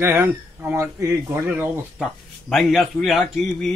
দেখেন আমার এই ঘরের অবস্থা। ভাঙ্গা চুড়া টিভি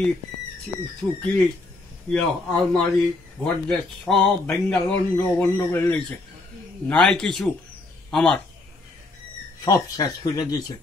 চুকি আলমারি, ঘরদের সব ভেঙ্গা লন্ড বন্ধ করে রয়েছে নাই কিছু আমার। সব শেষ করে দিয়েছে।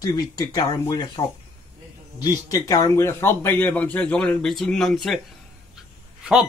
টিভির থেকে আরম্ভ করে সব ডিস থেকে আরম্ভ করে সব বাইরে ভাঙছে, জলের বেচিন ভাঙছে। সব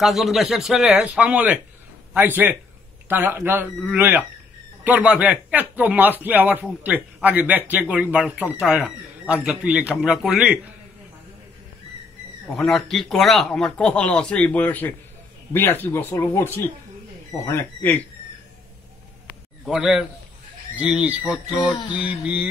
কাজল দেশের ছেলে সামলে আইছে, তারা লইয়া। তোর বাপে এত মাছ নিয়ে আমার ফুটতে আগে ব্যাগছে করি বারো সপ্তাহে না আজকে তুই এই কামরা করলি, ওখানে আর কি করা? আমার কপালও আছে এই বয়সে। বিরাশি বছর পড়ছি, ওখানে এই ঘরের জিনিসপত্র, টিভি,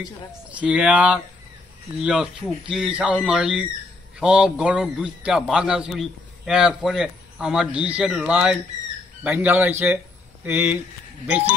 চেয়ার, ইয়া চুকি আলমারি, সব ঘর দুইটা ভাঙাচুরি এরপরে আমার ডিসের লাইন ব্যাঙ্গালাইছে এই বেশি